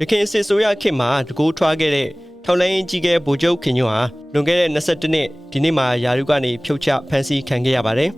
ရခိုင်စစ်ဆိုးရခေတ်မှာတကူထွားခဲ့တဲ့ထောက်လိုင်းကြီးကဲဗိုလ်ချုပ်ခင်ညွန့်ဟာလွန်ခဲ့တဲ့22နှစ်ဒီနေ့မှာယာရုကနေဖြုတ်ချဖမ်းဆီးခံခဲ့ရပါတယ်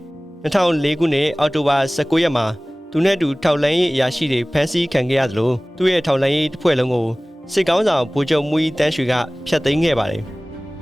2004ခုနှစ်အောက်တိုဘာ19ရက်မှာသူနဲ့တူထောက်လိုင်းရေးအရာရှိတွေဖမ်းဆီးခံခဲ့ရသလိုသူ့ရဲ့ထောက်လိုင်းရေးတစ်ဖွဲ့လုံးကိုစစ်ကောင်းဆောင်ဗိုလ်ချုပ်မူကြီးတန်းရွှေကဖျက်သိမ်းခဲ့ပါတယ်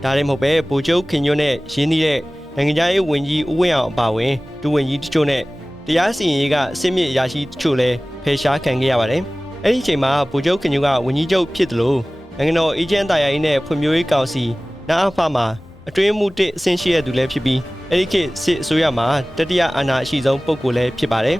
ဒါလည်းမဟုတ်ပဲဗိုလ်ချုပ်ခင်ညွန့်နဲ့ရင်းနှီးတဲ့နိုင်ငံခြားရေးဝန်ကြီးဦးဝင်းအောင်အပါအဝင်ဒုဝန်ကြီးတချို့နဲ့တရားစီရင်ရေးကအစစ်မြစ်အရာရှိတချို့လည်းဖယ်ရှားခံခဲ့ရပါတယ် အဲ့ဒီအချိန်မှာဗိုလ်ချုပ်ခင်ညွန့်ကဝန်ကြီးချုပ်ဖြစ်တယ်လို့နိုင်ငံတော်အေဂျင့်တာယာရေးနဲ့ဖွံ့ဖြိုးရေးကောင်စီနာအဖမှာအတွင်းမှုတစ်အဆင့်ရှိရသူလည်းဖြစ်ပြီးအဲ့ဒီခေတ်စစ်အစိုးရမှာတတိယအာဏာအရှိဆုံးပုဂ္ဂိုလ်လည်းဖြစ်ပါတယ်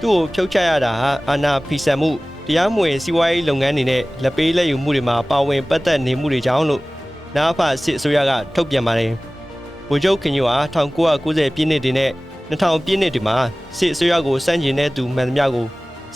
သူ့ကိုဖြုတ်ချရတာဟာအာဏာဖီဆန်မှုတရားမဝင်စီးပွားရေးလုပ်ငန်းတွေနဲ့လက်ပေးလက်ယူမှုတွေမှာပါဝင်ပတ်သက်နေမှုတွေကြောင့်လို့နာအဖစစ်အစိုးရကထုတ်ပြန်ပါတယ်ဗိုလ်ချုပ်ခင်ညွန့်ဟာ1990ပြည့်နှစ်တွေနဲ့2000ပြည့်နှစ်တွေမှာစစ်အစိုးရကိုစန့်ကျင်တဲ့သူမှန်သမျှကို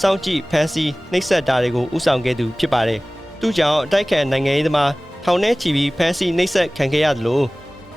စောင့်ကြည့်ဖမ်းဆီးနှိပ်စက်တာတွေကိုဥဆောင်ခဲ့သူဖြစ်ပါတယ်။သူကြောင့်အတိုက်ခံနိုင်ငံရေးသမားထောင်ထဲချီပြီးဖမ်းဆီးနှိပ်စက်ခံခဲ့ရတယ်လို့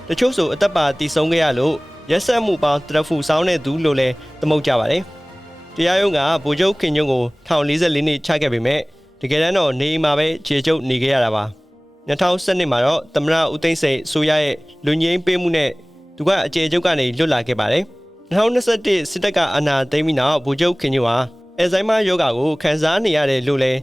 တချို့ဆိုအသက်ပါတည်ဆုံးခဲ့ရလို့ရက်ဆက်မှုပေါင်းတရဖူဆောင်းတဲ့သူလို့လည်းသမုတ်ကြပါတယ်။တရားရုံးကဗိုလ်ချုပ်ခင်ညွန့်ကို1044နှစ်ချခဲ့ပေမဲ့တကယ်တမ်းတော့နေအိမ်မှာပဲခြေကျုပ်နေခဲ့ရတာပါ။2012မှာတော့သမရဦးသိန်းစိန်ဆိုရရဲ့လူငင်းပေးမှုနဲ့သူကအကျေကျုပ်ကနေလွတ်လာခဲ့ပါတယ်။2021စစ်တပ်ကအာဏာသိမ်းပြီးနောက်ဗိုလ်ချုပ်ခင်ညွန့်ဟာ အဲဇိုင်းမာယောဂါကိုခံစားနေရတယ်လို့လည်း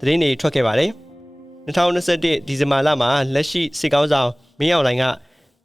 သတင်းတွေထွက်ခဲ့ပါတယ်။2021ဒီဇင်ဘာလမှာလက်ရှိစစ်ကောင်းဆောင်မင်းအောင်လှိုင်က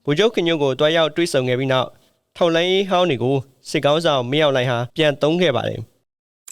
ဗိုလ်ချုပ်ခင်ညွန့်ကိုတွားရောက်တွေ့ဆုံခဲ့ပြီးနောက်ထောက်လိုင်းဟောင်းတွေကိုစစ်ကောင်းဆောင်မင်းအောင်လှိုင်ဟာပြန်သုံးခဲ့ပါတယ်။